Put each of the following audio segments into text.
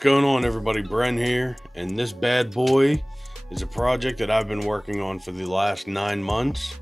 What's going on, everybody? Bren here, and this bad boy is a project that I've been working on for the last nine months.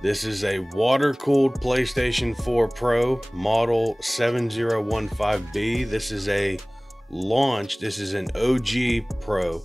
This is a water cooled PlayStation 4 Pro model 7015B. This is a launch, this is an OG Pro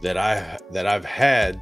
that I that I've had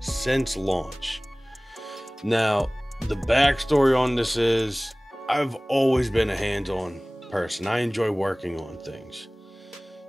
since launch. Now, the backstory on this is I've always been a hands-on person. I enjoy working on things.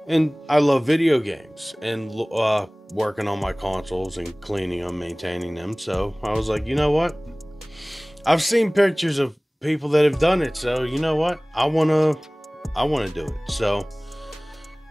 And I love video games and uh, working on my consoles and cleaning them, maintaining them. So I was like, you know what? I've seen pictures of people that have done it. So you know what? I want to, I want to do it. So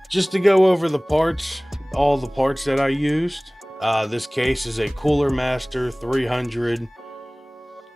just to go over the parts, all the parts that I used. Uh, this case is a Cooler Master 300.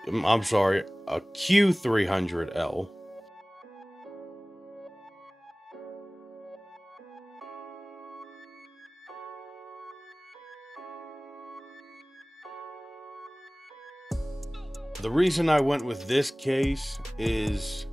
I'm sorry, a Q300L. The reason I went with this case is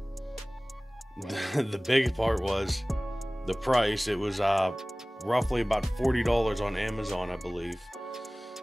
the big part was the price. It was uh, roughly about $40 on Amazon, I believe.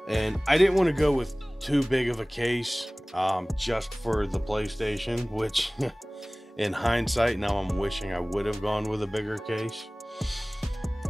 And I didn't want to go with too big of a case um, just for the PlayStation, which in hindsight, now I'm wishing I would have gone with a bigger case.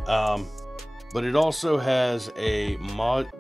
Um, but it also has a mod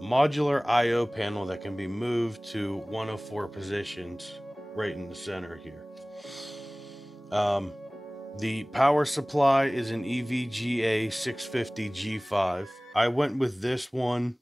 modular I.O. panel that can be moved to 104 positions right in the center here. Um, the power supply is an EVGA 650 G5. I went with this one.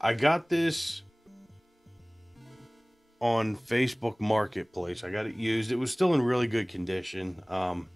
I got this on Facebook Marketplace. I got it used. It was still in really good condition. Um,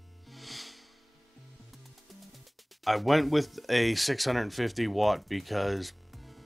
I went with a 650 watt because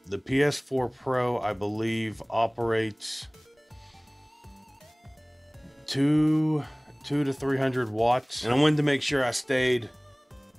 the PS4 Pro, I believe, operates two two to 300 watts. And I wanted to make sure I stayed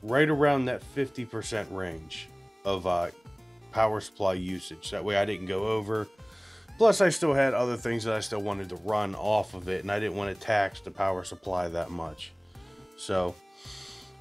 right around that 50% range of uh, power supply usage. That way I didn't go over. Plus, I still had other things that I still wanted to run off of it, and I didn't want to tax the power supply that much. So,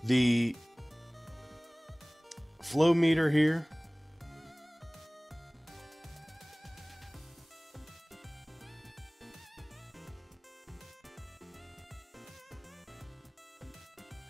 the flow meter here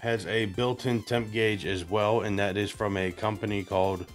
has a built-in temp gauge as well, and that is from a company called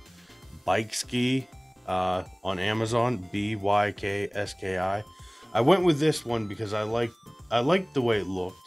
Bykski uh, on Amazon. B Y K S K I. I went with this one because I like I liked the way it looked.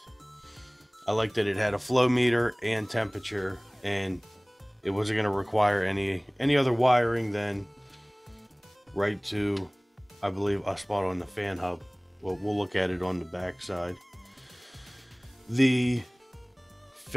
I liked that it had a flow meter and temperature, and it wasn't going to require any any other wiring than right to, I believe, a spot on the fan hub. Well, we'll look at it on the back side. The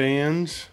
fans.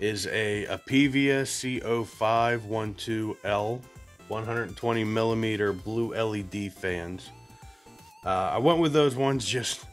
Is a, Apevia CO512L 120 millimeter blue LED fans. Uh, I went with those ones just,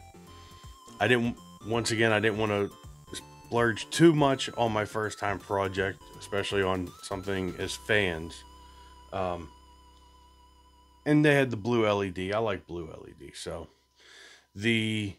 I didn't, once again, I didn't want to splurge too much on my first time project, especially on something as fans. Um, and they had the blue LED. I like blue LED. So the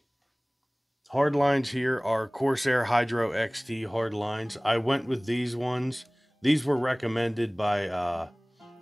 hard lines here are Corsair Hydro XT hard lines. I went with these ones. These were recommended by uh,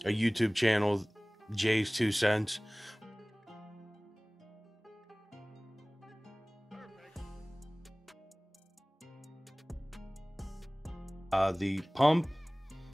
a YouTube channel, JayzTwoCents. Uh, the pump,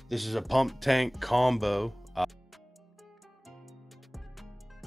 this is a pump tank combo. Uh,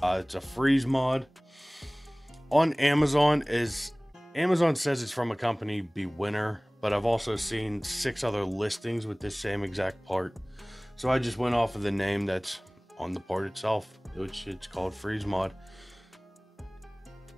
uh, it's a Freezemod. On Amazon is Amazon says it's from a company Bewinner, but I've also seen six other listings with this same exact part. So I just went off of the name that's on the part itself, which it's called Freezemod.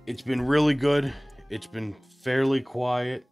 It's been really good. It's been fairly quiet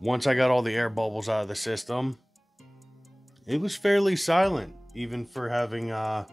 once I got all the air bubbles out of the system, it was fairly silent, even for having uh,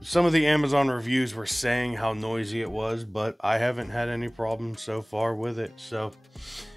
some of the Amazon reviews were saying how noisy it was, but I haven't had any problems so far with it. So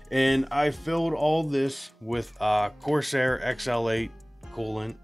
And I filled all this with uh, Corsair XL8 coolant.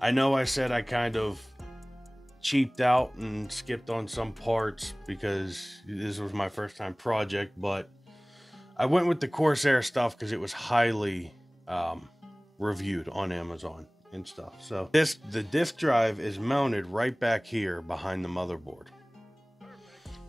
I know I said I kind of cheaped out and skipped on some parts because this was my first time project, but I went with the Corsair stuff because it was highly um, reviewed on Amazon and stuff. So this the disk drive is mounted right back here behind the motherboard.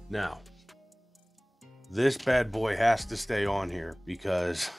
Now, this bad boy has to stay on here because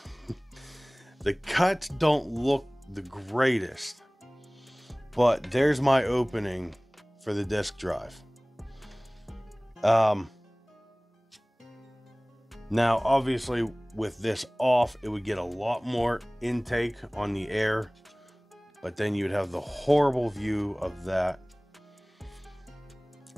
the cuts don't look the greatest. But there's my opening for the disk drive. Um, now, obviously, with this off, it would get a lot more intake on the air, but then you'd have the horrible view of that.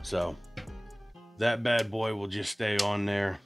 So, that bad boy will just stay on there.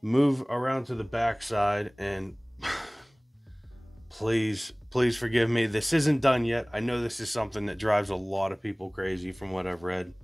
Move around to the back side and please, please forgive me. This isn't done yet. I know this is something that drives a lot of people crazy from what I've read.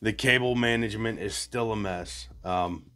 The cable management is still a mess. Um,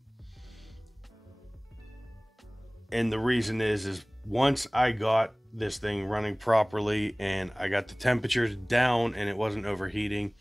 and the reason is is once I got this thing running properly and I got the temperatures down and it wasn't overheating,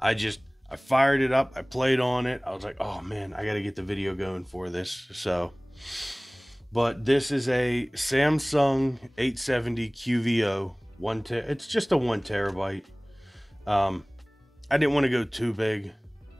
I just I fired it up, I played on it. I was like, "Oh man, I got to get the video going for this." So but this is a Samsung 870 QVO one ter- it's just a one terabyte um I didn't want to go too big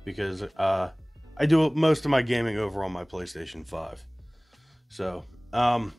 because uh I do most of my gaming over on my PlayStation 5 so, um,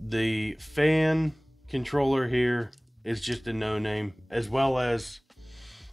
the fan controller here is just a no name, as well as,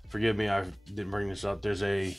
forgive me, I didn't bring this up. There's a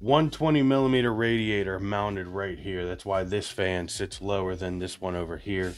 120 millimeter radiator mounted right here. That's why this fan sits lower than this one over here.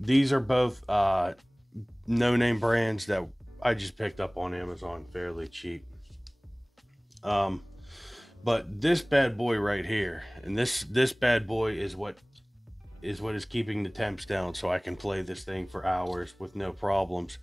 These are both uh, no name brands that I just picked up on Amazon fairly cheap. Um, but this bad boy right here, and this this bad boy is what is what is keeping the temps down so I can play this thing for hours with no problems.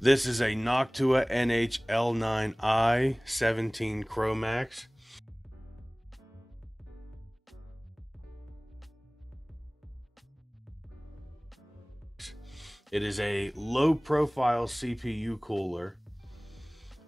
This is a Noctua NHL9i 17 Chromax. It is a low profile CPU cooler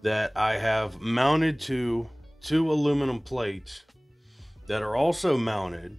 that I have mounted to two aluminum plates that are also mounted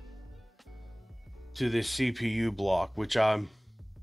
to this CPU block, which I'm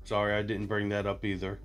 sorry I didn't bring that up either.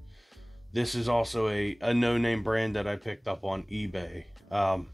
This is also a, a no-name brand that I picked up on eBay. Um,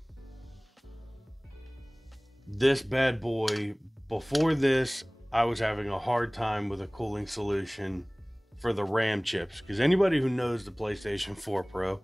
this bad boy, before this, I was having a hard time with a cooling solution for the RAM chips. Because anybody who knows the PlayStation 4 Pro,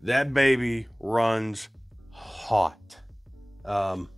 that baby runs hot. Um,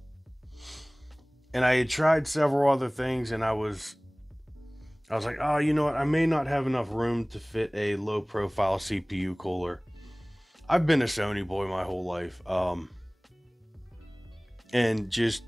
and I had tried several other things, and I was, I was like, oh, you know what? I may not have enough room to fit a low profile CPU cooler. I've been a Sony boy my whole life, um, and just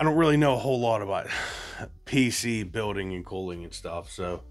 I don't really know a whole lot about PC building and cooling and stuff, so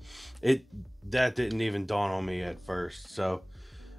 it that didn't even dawn on me at first. So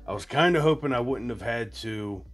I was kind of hoping I wouldn't have had to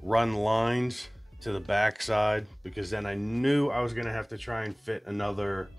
run lines to the backside because then I knew I was going to have to try and fit another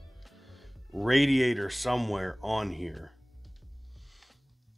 radiator somewhere on here.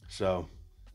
So,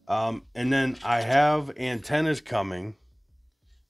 um, and then I have antennas coming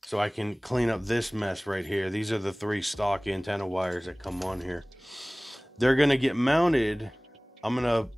so I can clean up this mess right here. These are the three stock antenna wires that come on here. They're going to get mounted. I'm going to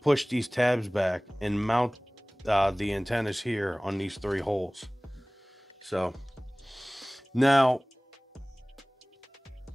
push these tabs back and mount uh, the antennas here on these three holes. So now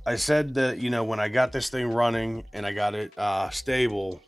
I said that, you know, when I got this thing running and I got it uh, stable,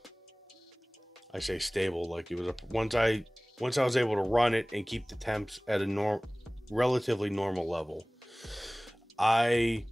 I say stable, like it was a, once I, once I was able to run it and keep the temps at a norm, relatively normal level, I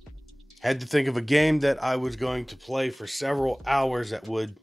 had to think of a game that I was going to play for several hours that would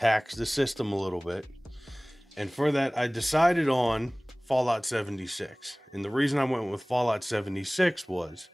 tax the system a little bit. And for that, I decided on Fallout 76. And the reason I went with Fallout 76 was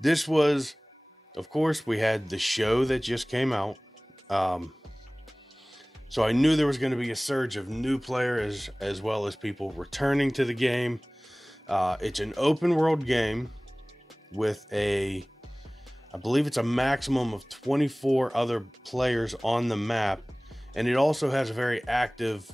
this was, of course, we had the show that just came out. Um, so I knew there was going to be a surge of new players as well as people returning to the game. Uh, it's an open world game with a, I believe it's a maximum of 24 other players on the map. And it also has a very active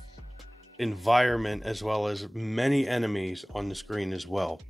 environment as well as many enemies on the screen as well.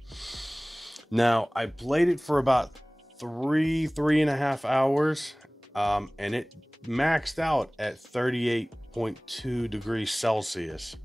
Now, I played it for about three, three and a half hours, um, and it maxed out at 38.2 degrees Celsius,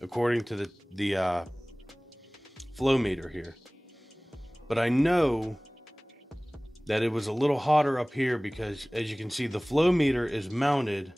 according to the, the uh, flow meter here. But I know that it was a little hotter up here because as you can see, the flow meter is mounted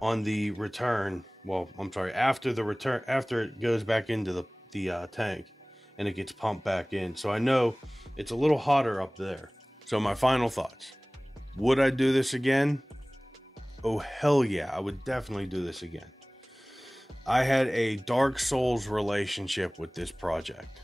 on the return. Well, I'm sorry, after the return, after it goes back into the, the uh, tank and it gets pumped back in. So I know it's a little hotter up there. So my final thoughts. Would I do this again? Oh, hell yeah. I would definitely do this again. I had a Dark Souls relationship with this project.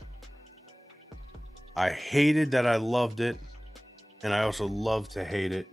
I hated that I loved it, and I also love to hate it.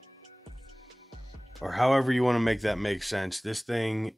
Or however you want to make that make sense. This thing,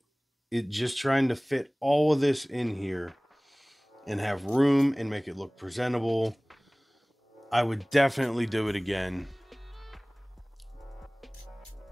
it just trying to fit all of this in here and have room and make it look presentable. I would definitely do it again.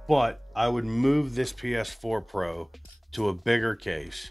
But I would move this PS4 Pro to a bigger case,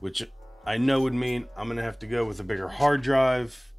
which I know would mean I'm going to have to go with a bigger hard drive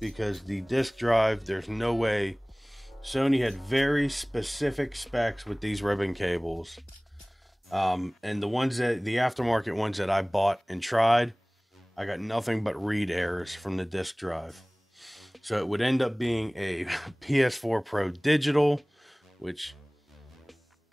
because the disk drive, there's no way. Sony had very specific specs with these ribbon cables. Um, and the ones that the aftermarket ones that I bought and tried, I got nothing but read errors from the disk drive. So it would end up being a PS4 Pro digital, which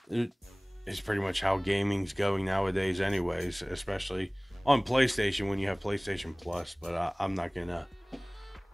is pretty much how gaming's going nowadays, anyways, especially on PlayStation when you have PlayStation Plus. But I, I'm not going to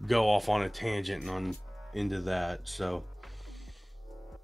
go off on a tangent and on into that. So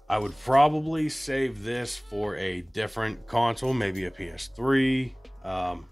I would probably save this for a different console, maybe a PS3. Um,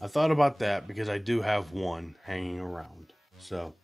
I thought about that because I do have one hanging around. So,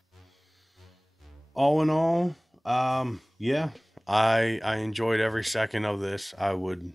all in all, um, yeah, I I enjoyed every second of this. I would,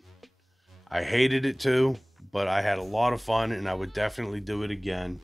I hated it too, but I had a lot of fun, and I would definitely do it again.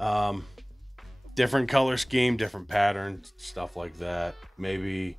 Um, different color scheme, different patterns, stuff like that. Maybe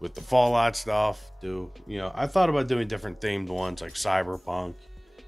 with the Fallout stuff, do you know? I thought about doing different themed ones like Cyberpunk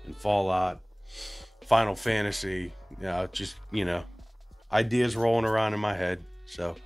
and Fallout Final Fantasy. You know, just, you know, ideas rolling around in my head. So,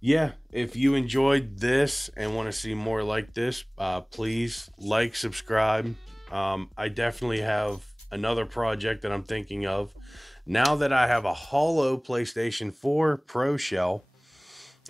yeah, if you enjoyed this and want to see more like this, uh, please like, subscribe. Um, I definitely have another project that I'm thinking of. Now that I have a hollow PlayStation 4 Pro shell,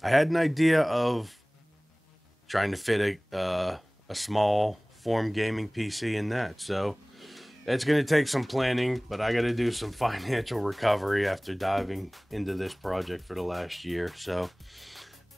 I had an idea of trying to fit a, uh, a small form gaming PC in that. So, it's going to take some planning, but I got to do some financial recovery after diving into this project for the last year. So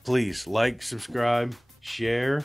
please like, subscribe, share.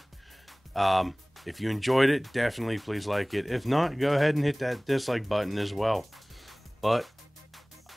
Um, if you enjoyed it, definitely please like it. If not, go ahead and hit that dislike button as well. But